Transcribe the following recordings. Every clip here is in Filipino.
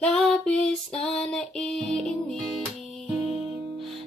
Labis na naiinip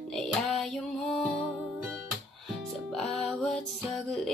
Nayayo mo Sa bawat saglit.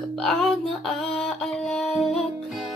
Kapag naaalala ka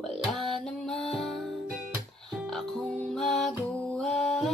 Wala naman akong magawa.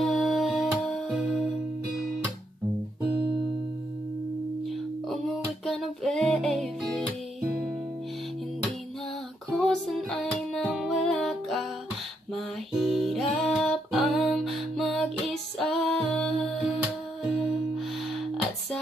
Umuwi ka na baby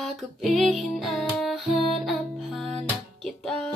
At sa gabi hinahanap-hanap kita.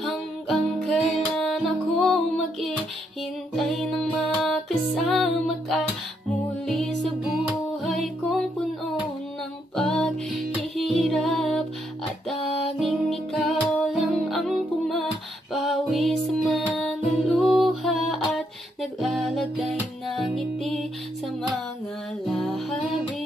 Hanggang kailan ako maghihintay ng makasama ka? Muli sa buhay kong puno ng paghihirap At tanging ikaw lang ang pumapawi sa mga luha At naglalagay ng ngiti sa mga lahabi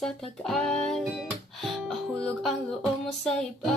sa tagal Mahulog ang loob mo sa iba.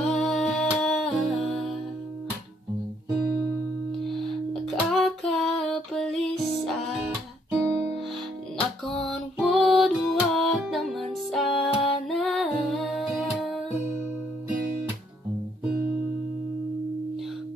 Nakakabalisa Knock on wood, wag naman sana.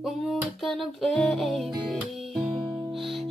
Umuwi ka na baby.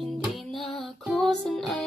Hindi na ako sanay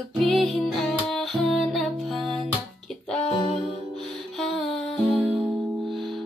sa gabi hinahanap-hanap kita. Ah,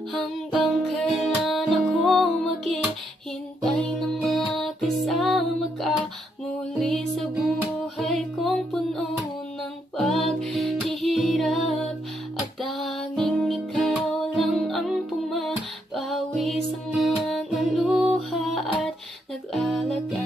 Hanggang kailan ako maghihintay na makasama ka? Muli sa buhay kong puno ng paghihirap. At tanging ikaw lang ang pumapawi sa mga luha At naglalagay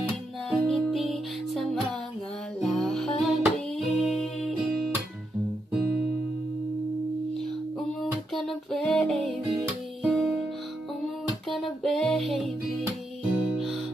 kind of baby.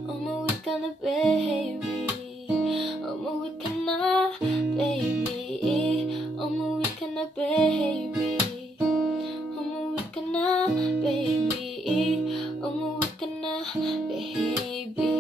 I'm a weak kind of baby. I'm a weak kind of baby. I'm a weak kind of baby. I'm a weak kind of baby. I'm a weak kind of baby.